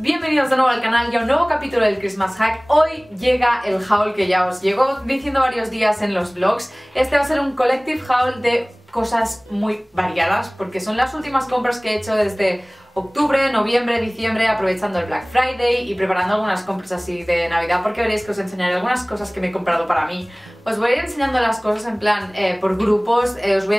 bienvenidos de nuevo al canal y a un nuevo capítulo del Christmas Hack. Hoy llega el haul que ya os llegó diciendo varios días en los vlogs. Este va a ser un collective haul de cosas muy variadas porque son las últimas compras que he hecho desde octubre, noviembre, diciembre, aprovechando el Black Friday y preparando algunas compras así de Navidad porque veréis que os enseñaré algunas cosas que me he comprado para mí. Os voy a ir enseñando las cosas en plan eh, por grupos, eh, os voy a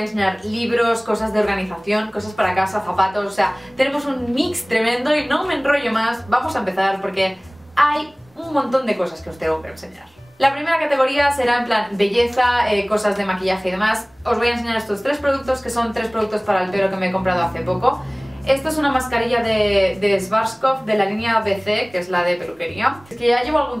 enseñar libros, cosas de organización, cosas para casa, zapatos, o sea, tenemos un mix tremendo y no me enrollo más, vamos a empezar porque hay un montón de cosas que os tengo que enseñar. La primera categoría será en plan belleza, eh, cosas de maquillaje y demás. Os voy a enseñar estos tres productos que son tres productos para el pelo que me he comprado hace poco. Esto es una mascarilla de, de Svarskov de la línea BC, que es la de peluquería. Es que ya llevo algún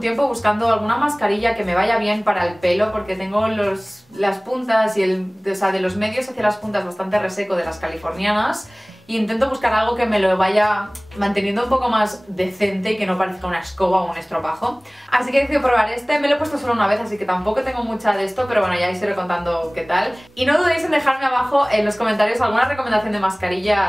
tiempo buscando alguna mascarilla que me vaya bien para el pelo porque tengo los, las puntas y el, o sea, de los medios hacia las puntas bastante reseco de las californianas y intento buscar algo que me lo vaya manteniendo un poco más decente y que no parezca una escoba o un estropajo. Así que he decidido probar este, me lo he puesto solo una vez, así que tampoco tengo mucha de esto, pero bueno, ya os iré contando qué tal. Y no dudéis en dejarme abajo en los comentarios alguna recomendación de mascarilla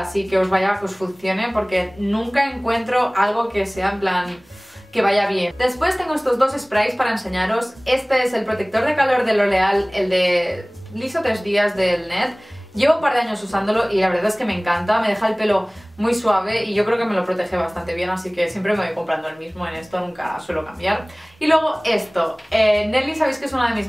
así que os vaya, que os funcione, porque nunca encuentro algo que sea en plan que vaya bien. Después tengo estos dos sprays para enseñaros. Este es el protector de calor de L'Oreal, el de liso 3 días del NET. Llevo un par de años usándolo y la verdad es que me encanta, me deja el pelo muy suave y yo creo que me lo protege bastante bien, así que siempre me voy comprando el mismo en esto, nunca suelo cambiar. Y luego esto, eh, Nelly sabéis que es una de mis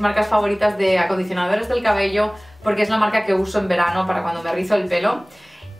marcas favoritas de acondicionadores del cabello porque es la marca que uso en verano para cuando me rizo el pelo.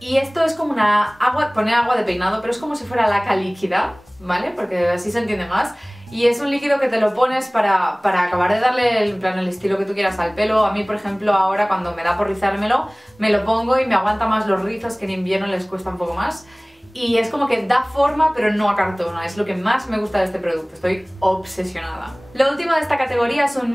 Y esto es como una agua, poner agua de peinado, pero es como si fuera laca líquida, ¿vale? Porque así se entiende más y es un líquido que te lo pones para, para acabar de darle el, plan, el estilo que tú quieras al pelo. A mí, por ejemplo, ahora cuando me da por rizármelo, me lo pongo y me aguanta más los rizos que en invierno les cuesta un poco más. Y es como que da forma pero no acartona, es lo que más me gusta de este producto, estoy obsesionada. Lo último de esta categoría es un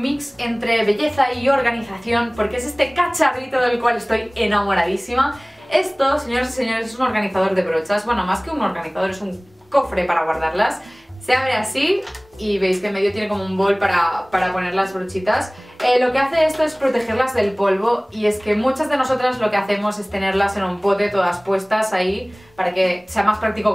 mix entre belleza y organización porque es este cacharrito del cual estoy enamoradísima. Esto, señores y señores, es un organizador de brochas, bueno, más que un organizador, es un cofre para guardarlas. Se abre así y veis que en medio tiene como un bol para, poner las brochitas. Eh, lo que hace esto es protegerlas del polvo y es que muchas de nosotras lo que hacemos es tenerlas en un pote todas puestas ahí para que sea más práctico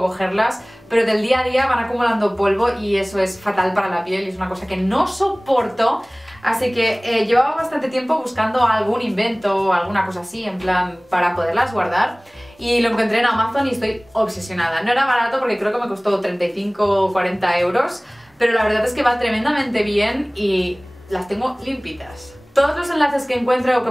cogerlas, pero del día a día van acumulando polvo y eso es fatal para la piel y es una cosa que no soporto. Así que eh, llevaba bastante tiempo buscando algún invento o alguna cosa así, en plan, para poderlas guardar. Y lo encontré en Amazon y estoy obsesionada. No era barato porque creo que me costó 35 o 40 euros, pero la verdad es que va tremendamente bien y las tengo limpitas. Todos los enlaces que encuentre o que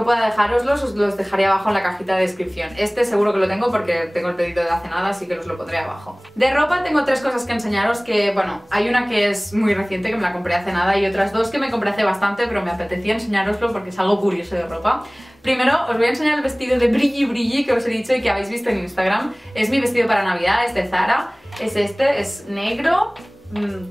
pueda dejaroslos os los dejaré abajo en la cajita de descripción. Este seguro que lo tengo porque tengo el pedido de hace nada, así que os lo pondré abajo. De ropa tengo tres cosas que enseñaros que, bueno, hay una que es muy reciente, que me la compré hace nada, y otras dos que me compré hace bastante, pero me apetecía enseñaroslo porque es algo curioso de ropa. Primero os voy a enseñar el vestido de brilli brilli que os he dicho y que habéis visto en Instagram. Es mi vestido para Navidad, es de Zara. Es este, es negro, Mm,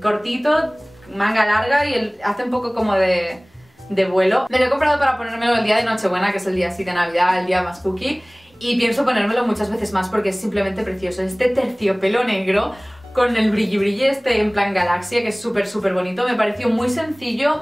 cortito, manga larga y hace un poco como de, vuelo. Me lo he comprado para ponérmelo el día de Nochebuena, que es el día así de Navidad, el día más cookie. Y pienso ponérmelo muchas veces más porque es simplemente precioso. Este terciopelo negro con el brilli brilli este en plan galaxia, que es súper súper bonito. Me pareció muy sencillo,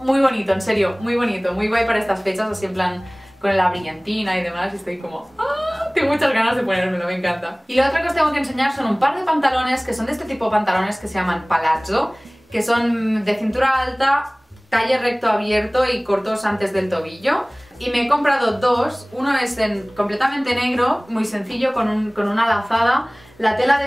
muy bonito, en serio, muy bonito. Muy guay para estas fechas, así en plan con la brillantina y demás. Y estoy como... ¡ah! Tengo muchas ganas de ponérmelo, me encanta. Y lo otro que os tengo que enseñar son un par de pantalones que son de este tipo de pantalones que se llaman palazzo, que son de cintura alta, talle recto abierto y cortos antes del tobillo. Y me he comprado dos, uno es en completamente negro, muy sencillo, con, con una lazada. La tela de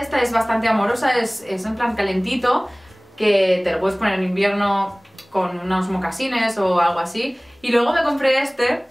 esta es bastante amorosa, es, es en plan calentito, que te lo puedes poner en invierno con unos mocasines o algo así. Y luego me compré este,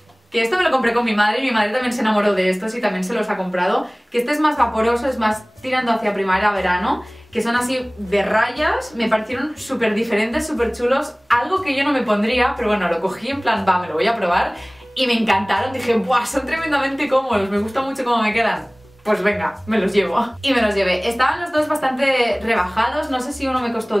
que esto me lo compré con mi madre y mi madre también se enamoró de estos y también se los ha comprado, que este es más vaporoso, es más tirando hacia primavera-verano, que son así de rayas, me parecieron súper diferentes, súper chulos, algo que yo no me pondría, pero bueno, lo cogí en plan, va, me lo voy a probar, y me encantaron, dije, ¡buah! Son tremendamente cómodos, me gusta mucho cómo me quedan. Pues venga, me los llevo. Y me los llevé. Estaban los dos bastante rebajados, no sé si uno me costó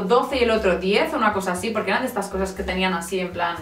12 y el otro 10 o una cosa así, porque eran de estas cosas que tenían así en plan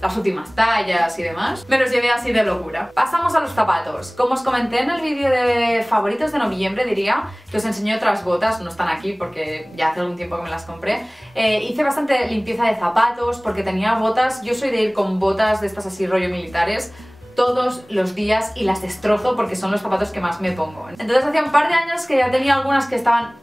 las últimas tallas y demás, me los llevé así de locura. Pasamos a los zapatos. Como os comenté en el vídeo de favoritos de noviembre, diría que os enseñé otras botas, no están aquí porque ya hace algún tiempo que me las compré. Eh, hice bastante limpieza de zapatos porque tenía botas, yo soy de ir con botas de estas así rollo militares, todos los días y las destrozo porque son los zapatos que más me pongo. Entonces hacía un par de años que ya tenía algunas que estaban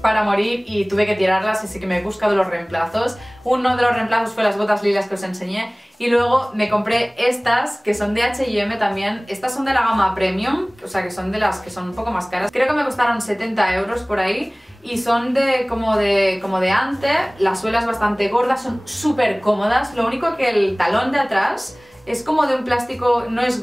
para morir y tuve que tirarlas, así que me he buscado los reemplazos. Uno de los reemplazos fue las botas lilas que os enseñé y luego me compré estas que son de H&M también. Estas son de la gama Premium, o sea que son de las que son un poco más caras. Creo que me costaron 70 euros por ahí y son de como de, como de ante, la suela bastante gorda, son súper cómodas. Lo único que el talón de atrás es como de un plástico, no es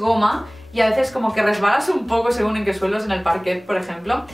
goma, y a veces como que resbalas un poco según en qué suelos, en el parquet, por ejemplo.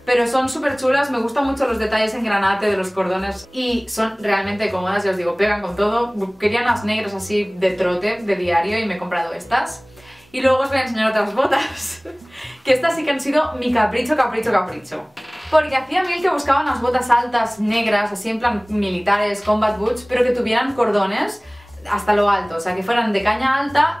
Pero son súper chulas, me gustan mucho los detalles en granate de los cordones y son realmente cómodas, ya os digo, pegan con todo. Quería unas negras así de trote, de diario, y me he comprado estas. Y luego os voy a enseñar otras botas, que estas sí que han sido mi capricho, capricho, capricho. Porque hacía mil que buscaba unas botas altas, negras, así en plan militares, combat boots, pero que tuvieran cordones hasta lo alto, o sea, que fueran de caña alta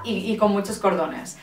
y, con muchos cordones.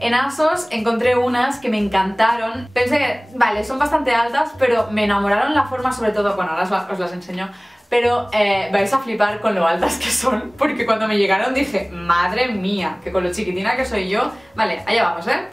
En ASOS encontré unas que me encantaron. Pensé vale, son bastante altas, pero me enamoraron la forma, sobre todo, bueno, ahora os, las enseño, pero eh, vais a flipar con lo altas que son, porque cuando me llegaron dije, madre mía, que con lo chiquitina que soy yo... Vale, allá vamos, ¿eh?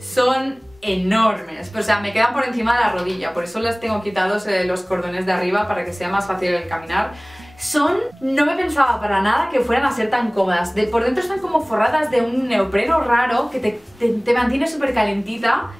Son enormes, o sea, me quedan por encima de la rodilla, por eso les tengo quitados eh, los cordones de arriba para que sea más fácil el caminar. Son, no me pensaba para nada que fueran a ser tan cómodas, de, por dentro están como forradas de un neopreno raro que te, te, mantiene súper calentita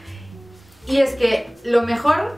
y es que lo mejor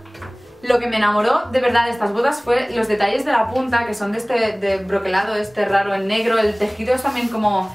lo que me enamoró de verdad de estas botas fue los detalles de la punta, que son de este de broquelado, este raro en negro. El tejido es también como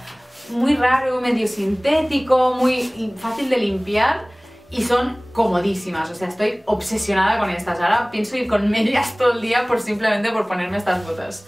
muy raro, medio sintético, muy fácil de limpiar y son comodísimas, o sea, estoy obsesionada con estas. Ahora pienso ir con medias todo el día por simplemente por ponerme estas botas.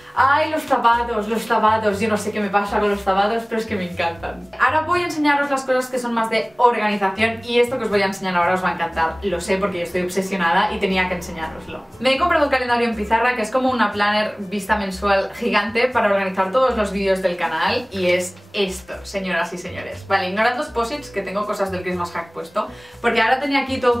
¡Ay, los zapatos, los zapatos! Yo no sé qué me pasa con los zapatos, pero es que me encantan. Ahora voy a enseñaros las cosas que son más de organización y esto que os voy a enseñar ahora os va a encantar. Lo sé porque yo estoy obsesionada y tenía que enseñaroslo. Me he comprado un calendario en pizarra que es como una planner vista mensual gigante para organizar todos los vídeos del canal y es esto, señoras y señores. Vale, ignorad los posits que tengo cosas del Christmas Hack puesto, porque ahora tenía aquí todo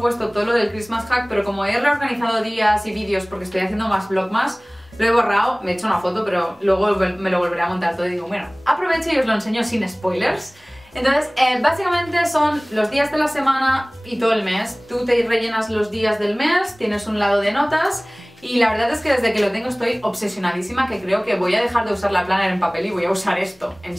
puesto, todo lo del Christmas Hack, pero como he reorganizado días y vídeos porque estoy haciendo más vlogmas, lo he borrado, me he hecho una foto, pero luego me lo volveré a montar todo y digo, bueno, aprovecho y os lo enseño sin spoilers. Entonces, eh, básicamente son los días de la semana y todo el mes. Tú te rellenas los días del mes, tienes un lado de notas y la verdad es que desde que lo tengo estoy obsesionadísima que creo que voy a dejar de usar la planner en papel y voy a usar esto, en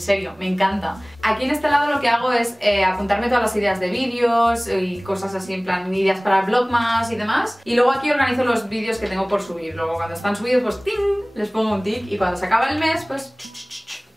serio, me encanta. Aquí en este lado lo que hago es eh, apuntarme todas las ideas de vídeos y cosas así en plan ideas para más y demás y luego aquí organizo los vídeos que tengo por subir. Luego cuando están subidos pues ¡ting! les pongo un tic y cuando se acaba el mes pues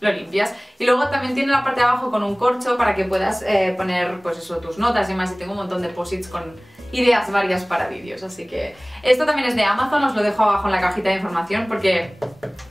lo limpias. Y luego también tiene la parte de abajo con un corcho para que puedas eh, poner pues eso, tus notas y demás. Y tengo un montón de posits con ideas varias para vídeos, así que esto también es de Amazon, os lo dejo abajo en la cajita de información porque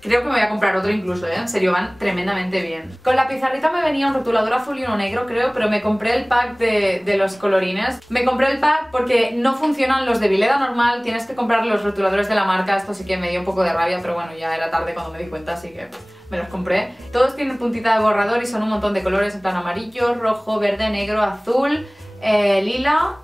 creo que me voy a comprar otro incluso, ¿eh? en serio, van tremendamente bien. Con la pizarrita me venía un rotulador azul y uno negro creo, pero me compré el pack de, de los colorines. Me compré el pack porque no funcionan los de Vileda normal, tienes que comprar los rotuladores de la marca, esto sí que me dio un poco de rabia, pero bueno, ya era tarde cuando me di cuenta, así que me los compré. Todos tienen puntita de borrador y son un montón de colores en plan amarillo, rojo, verde, negro, azul, eh, lila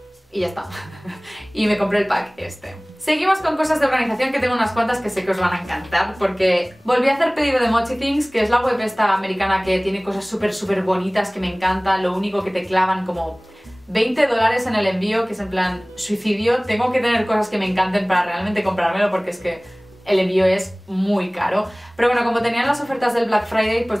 y ya está. y me compré el pack este. Seguimos con cosas de organización que tengo unas cuantas que sé que os van a encantar porque volví a hacer pedido de Mochi Things, que es la web esta americana que tiene cosas súper súper bonitas que me encanta, lo único que te clavan como 20 dólares en el envío, que es en plan suicidio. Tengo que tener cosas que me encanten para realmente comprármelo porque es que el envío es muy caro. Pero bueno, como tenían las ofertas del Black Friday, pues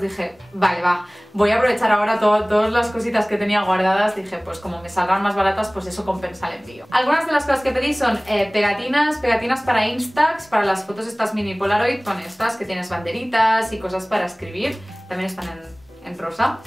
dije, vale, va, voy a aprovechar ahora todas las cositas que tenía guardadas. Dije, pues como me salgan más baratas, pues eso compensa el envío. Algunas de las cosas que pedí son eh, pegatinas, pegatinas para Instax, para las fotos estas mini Polaroid, con estas que tienes banderitas y cosas para escribir. También están en, en rosa.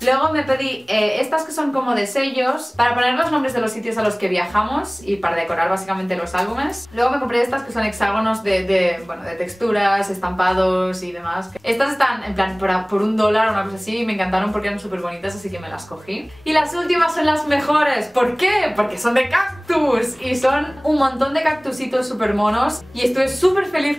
Luego me pedí eh, estas que son como de sellos para poner los nombres de los sitios a los que viajamos y para decorar básicamente los álbumes. Luego me compré estas que son hexágonos de, bueno, de texturas, estampados y demás. Estas están en plan por, un dólar o una cosa así y me encantaron porque eran súper bonitas así que me las cogí. Y las últimas son las mejores. ¿Por qué? Porque son de cactus y son un montón de cactusitos súper monos y estuve súper feliz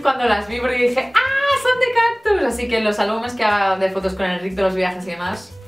cuando las vi porque dije ¡Ah! ¡Son de cactus! Así que los álbumes que haga de fotos con el Rick de los viajes y demás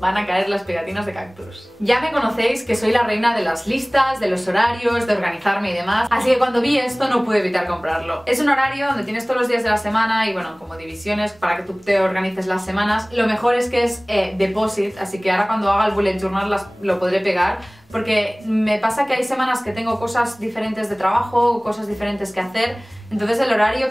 van a caer las pegatinas de cactus. Ya me conocéis que soy la reina de las listas, de los horarios, de organizarme y demás, así que cuando vi esto no pude evitar comprarlo. Es un horario donde tienes todos los días de la semana y bueno, como divisiones para que tú te organices las semanas. Lo mejor es que es eh, deposit, así que ahora cuando haga el bullet journal las, lo podré pegar porque me pasa que hay semanas que tengo cosas diferentes de trabajo, cosas diferentes que hacer, entonces el horario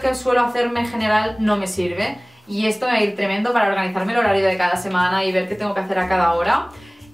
que suelo hacerme en general no me sirve y esto me va a ir tremendo para organizarme el horario de cada semana y ver qué tengo que hacer a cada hora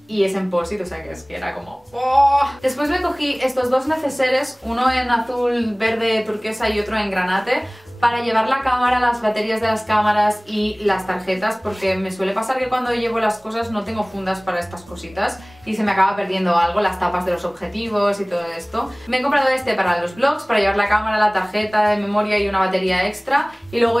y es en posit, o sea que que era como... ¡oh! Después me cogí estos dos neceseres, uno en azul, verde, turquesa y otro en granate para llevar la cámara, las baterías de las cámaras y las tarjetas porque me suele pasar que cuando llevo las cosas no tengo fundas para estas cositas y se me acaba perdiendo algo, las tapas de los objetivos y todo esto. Me he comprado este para los vlogs, para llevar la cámara, la tarjeta de memoria y una batería extra y luego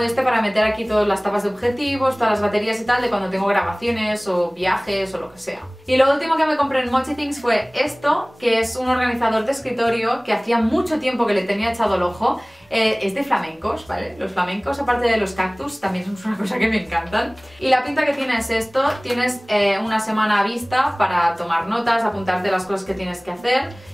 este para meter aquí todas las tapas de objetivos, todas las baterías y tal de cuando tengo grabaciones o viajes o lo que sea. Y lo último que me compré en Mochi Things fue esto, que es un organizador de escritorio que hacía mucho tiempo que le tenía echado el ojo eh, es de flamencos, ¿vale? Los flamencos, aparte de los cactus, también son una cosa que me encantan. Y la pinta que tiene es esto, tienes eh, una semana vista para tomar notas, apuntarte las cosas que tienes que hacer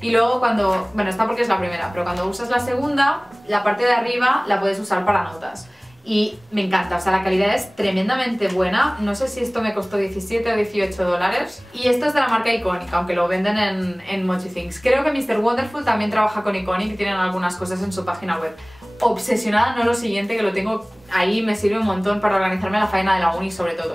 y luego cuando, bueno, está porque es la primera, pero cuando usas la segunda, la parte de arriba la puedes usar para notas y me encanta, o sea, la calidad es tremendamente buena. No sé si esto me costó 17 o 18 dólares. Y esto es de la marca Iconic, aunque lo venden en, en Mochi Things. Creo que Mr. Wonderful también trabaja con Iconic y tienen algunas cosas en su página web obsesionada, no lo siguiente, que lo tengo ahí, me sirve un montón para organizarme la faena de la uni sobre todo.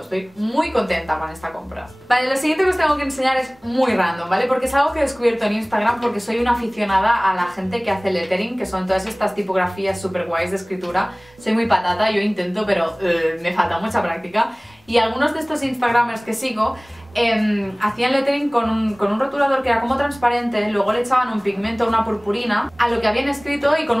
Estoy muy contenta con esta compra. Vale, lo siguiente que os tengo que enseñar es muy random, ¿vale? Porque es algo que he descubierto en Instagram porque soy una aficionada a la gente que hace lettering, que son todas estas tipografías super guays de escritura. Soy muy patata, yo intento, pero uh, me falta mucha práctica. Y algunos de estos Instagramers que sigo eh, hacían lettering con un, con un, rotulador que era como transparente, luego le echaban un pigmento, una purpurina, a lo que habían escrito y con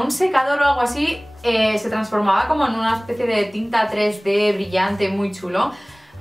un secador o algo así eh, se transformaba como en una especie de tinta 3D brillante, muy chulo.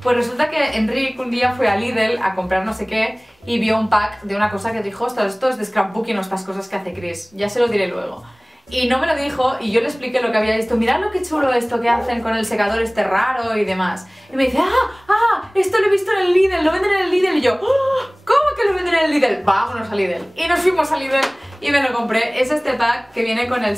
Pues resulta que Enrique un día fue a Lidl a comprar no sé qué y vio un pack de una cosa que dijo, esto es de scrapbooking o estas cosas que hace Chris, ya se lo diré luego. Y no me lo dijo y yo le expliqué lo que había visto. Mirad lo que chulo esto que hacen con el secador este raro y demás. Y me dice, ah, ah, esto lo he visto en el Lidl, lo venden en el Lidl. Y yo, oh, ¿cómo que lo venden en el Lidl? Vámonos al Lidl. Y nos fuimos al Lidl y me lo compré. Es este pack que viene con el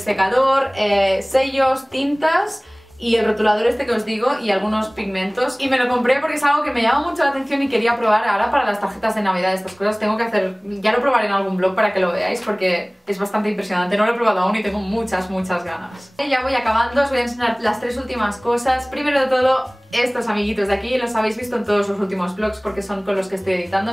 secador, eh, sellos, tintas y el rotulador este que os digo y algunos pigmentos. Y me lo compré porque es algo que me llama mucho la atención y quería probar ahora para las tarjetas de navidad estas cosas. Tengo que hacer, ya lo probaré en algún blog para que lo veáis porque es bastante impresionante. No lo he probado aún y tengo muchas muchas ganas. Ya voy acabando, os voy a enseñar las tres últimas cosas. Primero de todo estos amiguitos de aquí los habéis visto en todos los últimos vlogs porque son con los que estoy editando,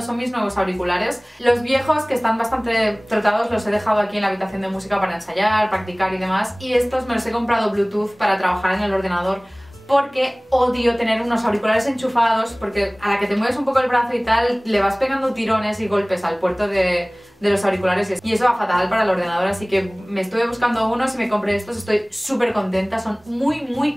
son mis nuevos auriculares. Los viejos que están bastante tratados los he dejado aquí en la habitación de música para ensayar, practicar y demás y estos me los he comprado Bluetooth para trabajar en el ordenador porque odio tener unos auriculares enchufados porque a la que te mueves un poco el brazo y tal le vas pegando tirones y golpes al puerto de, de los auriculares y eso va fatal para el ordenador, así que me estuve buscando unos y me compré estos, estoy súper contenta, son muy muy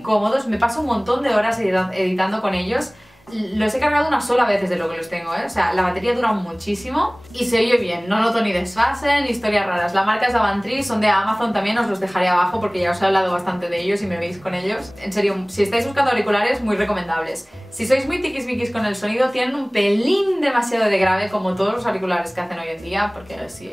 cómodos, me paso un montón de horas editando con ellos los he cargado una sola vez desde lo que los tengo, ¿eh? O sea, la batería dura muchísimo y se oye bien, no noto ni desfase ni historias raras. La marca es Avantri, son de Amazon también, os los dejaré abajo porque ya os he hablado bastante de ellos y me veis con ellos. En serio, si estáis buscando auriculares, muy recomendables. Si sois muy tiquismiquis con el sonido, tienen un pelín demasiado de grave como todos los auriculares que hacen hoy en día, porque si,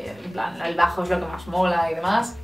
en plan, el bajo es lo que más mola y demás.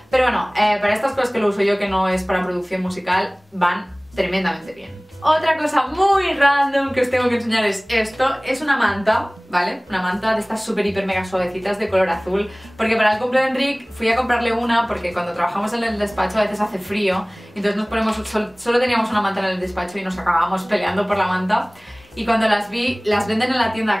Pero bueno, eh, para estas cosas que lo uso yo, que no es para producción musical, van tremendamente bien. Otra cosa muy random que os tengo que enseñar es esto. Es una manta, ¿vale? Una manta de estas súper hiper mega suavecitas de color azul. Porque para el cumple de Enric fui a comprarle una porque cuando trabajamos en el despacho a veces hace frío. Entonces nos ponemos, solo teníamos una manta en el despacho y nos acabábamos peleando por la manta. Y cuando las vi, las venden en la tienda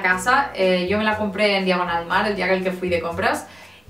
casa. Eh, yo me la compré en Diagonal Mar el día que fui de compras.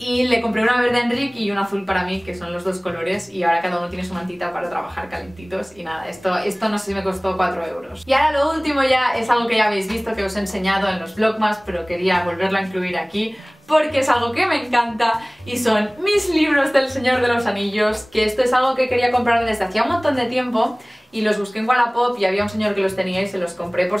Y le compré una verde a Enrique y una azul para mí, que son los dos colores, y ahora cada uno tiene su mantita para trabajar calentitos. Y nada, esto, esto no sé si me costó 4 euros. Y ahora lo último ya es algo que ya habéis visto, que os he enseñado en los vlogmas, pero quería volverlo a incluir aquí, porque es algo que me encanta y son mis libros del Señor de los Anillos, que esto es algo que quería comprar desde hacía un montón de tiempo y los busqué en Wallapop y había un señor que los tenía y se los compré por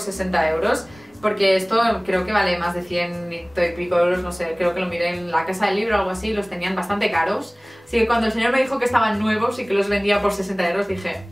60 euros porque esto creo que vale más de 100 y pico euros, no sé, creo que lo miré en la casa del libro o algo así, los tenían bastante caros. Así que cuando el señor me dijo que estaban nuevos y que los vendía por 60 euros, dije,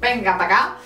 venga para acá.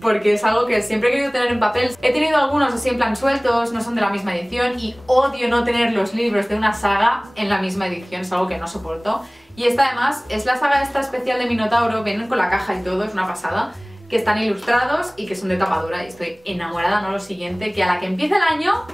porque es algo que siempre he querido tener en papel. He tenido algunos así en plan sueltos, no son de la misma edición y odio no tener los libros de una saga en la misma edición, es algo que no soporto. Y esta además es la saga esta especial de Minotauro, vienen con la caja y todo, es una pasada que están ilustrados y que son de tapadura y estoy enamorada, no lo siguiente, que a la que empiece el año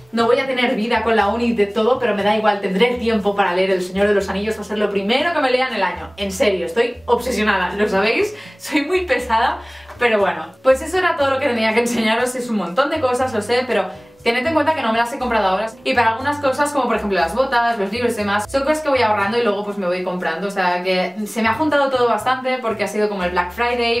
no voy a tener vida con la uni de todo, pero me da igual, tendré tiempo para leer El Señor de los Anillos, va a ser lo primero que me lea en el año. En serio, estoy obsesionada, ¿lo sabéis? Soy muy pesada, pero bueno. Pues eso era todo lo que tenía que enseñaros, es un montón de cosas, lo sé, pero Tened en cuenta que no me las he comprado ahora y para algunas cosas como por ejemplo las botas, los libros y demás son cosas que voy ahorrando y luego pues me voy comprando o sea que se me ha juntado todo bastante porque ha sido como el Black Friday,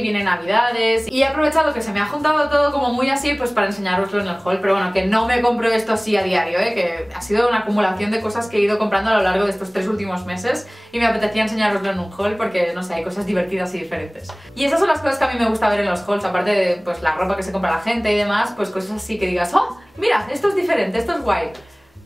vienen navidades y he aprovechado que se me ha juntado todo como muy así pues para enseñaroslo en el haul pero bueno que no me compro esto así a diario ¿eh? que ha sido una acumulación de cosas que he ido comprando a lo largo de estos tres últimos meses y me apetecía enseñaroslo en un haul porque no sé, hay cosas divertidas y diferentes y esas son las cosas que a mí me gusta ver en los hauls aparte de pues la ropa que se compra la gente y demás pues cosas así que digas ¡Oh! Mira, esto es diferente, esto es guay.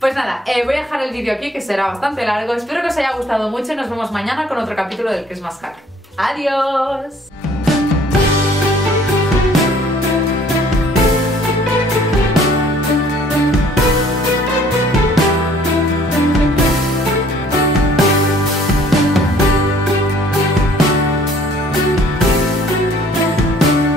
Pues nada, eh, voy a dejar el vídeo aquí que será bastante largo. Espero que os haya gustado mucho y nos vemos mañana con otro capítulo del Christmas Hack. ¡Adiós!